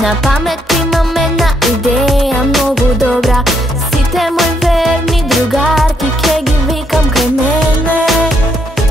Na pamet imam jedna ideja mnogo dobra. Site moj verni drugarki, kegi vikam kaj mene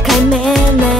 Kaj mene.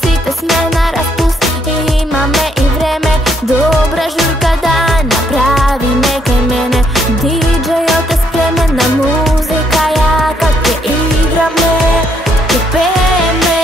Site sme na raspust i ima me i vreme. Dobra žurka da napravi nekaj mene. DJ ote spremena muzika jaka Ke igra me, ke peje me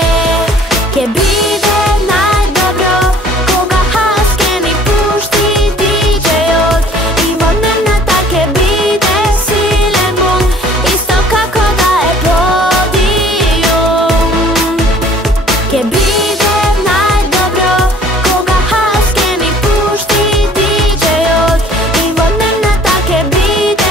Ke bide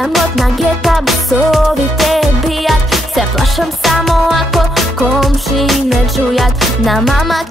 Ritam od nageta, basovi te bijat Se plašam samo ako komši ne čujat Na mama